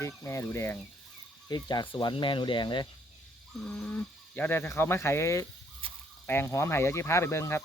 พริกแม่หนูแดงพริกจากสวนแม่หนูแดงเลยอืม เดี๋ยวเดี๋ยวถ้าเขามาขายแปลงหอมให้เดี๋ยวจีพาไปเบิ้งครับ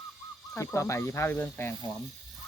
คครับลิปผต่อมไปจีพาไปเบิ้งแปลงหอม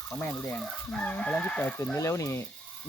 ของแม่หนูแดงอืมกำลังที่เปิดขึ้นเร็วๆนี่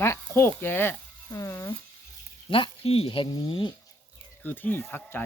ณโคกแย่อืมณที่แห่งนี้ คือที่พักใจ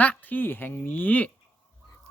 ณที่แห่งนี้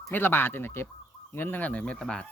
เม็ดละบาทเองนะเก็บ เงินทั้งนั้นเลยเม็ดละบาท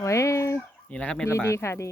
เว้ยนี่นะครับเม็ดดีละบาทดีค่ะดี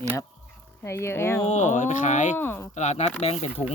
นี่ครับ ให้เยอะโอ้ยังเอาไปขาย อ๋อตลาดนัดแบงเป็นถุง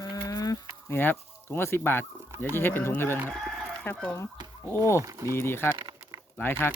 อืมนี่นะครับถุงละสิบบาท เดี๋ยวจะให้เป็นถุงให้เบิ้งครับ ครับผมโอ้ดีดีคักหลายคัก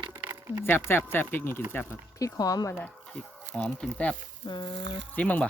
อืมแซ่บแซ่บแซ่บพริกนี่กินแซ่บครับพริกหอมอะนะพริกหอมกินแซ่บอืมซิมบ้างบ่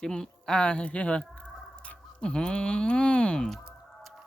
ซิมอ่าเฮ้ยเฮ้ยอือหือ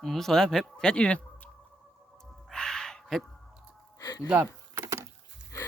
อือหือสวยแล้วเผ็ดเผ็ดอีกเลยเผ็ดสุดยอด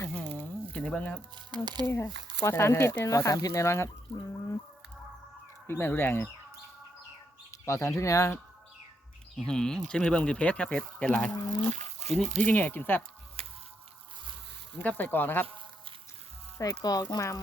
อื้อหือกินในเบิ้งนะครับโอเคค่ะปลอดสารพิษเลยปลอนะดสาคะรพิษแน่นอนครับอืมพริกแม่รู้แดงเนี่ยปลอดสารพิษนะอื้อหือชิมให้เบิ้งมันจะเผ็ดครับเผ็ดเผ็ดหลาย อืมกินนี่พริกยังไงกินแซ่บกินกับใส่กรอกนะครับ ใส่กรอกมัม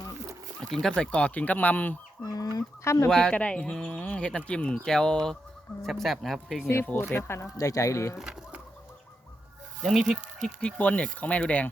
กินกับใส่กรอกกินกับมัมอืมทำน้ำพริกก็ได้อื้อนะหือเฮ็ดน้ำจิ้มแจ่วอืมแซ่บๆนะครับพริกซีเนี่ยโฟฟู้ดเผ็ดนะคะเนาะได้ใจดียังมีพริกพริกพริกป่นเนี่ยของแม่ดูแดง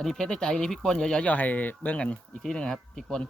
อันนี้เพชรได้ใจเลยพริกป่นเดี๋ยวเดี๋ยวให้เบิ้องกันอีกทีหนึ่งครับพริกป่น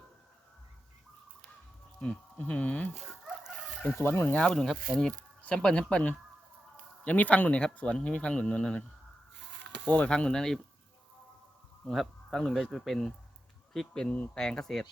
อืมอื้อหือเป็นสวนหนุนงาไปหนุนครับ อันนี้แซมเปิลแซมเปิลยังมีฟังหนุนนี่ครับสวนยังมีฟังหนุนนู่นนั่นโอ้ไปฟังหนุนนั่นอีกนะครับฟังหนุนก็จะเป็นพริกเป็นแตงเกษตร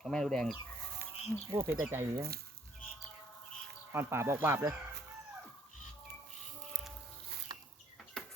ของแม่ดูแดงโอ้เพชรได้ใจเลยคอนป่าบอกวาบเลย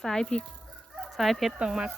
ซ้ายพริกซ้ายเพชรต้องมัก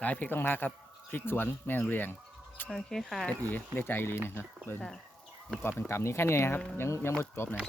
สายพริกต้องมาครับพริกสวนแม่ดูแดงโอเคค่ะเพชรดีได้ใจดีเนี่ยครับเบิ้งค่ะเป็นกอบเป็นกำนี้แค่นี้นะครับ อืม ยังยังหมดจบนะ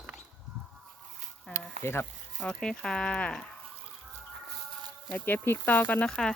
อ่า โอเคครับ โอเคค่ะ เดี๋ยวเก็บพริกต่อกันนะคะ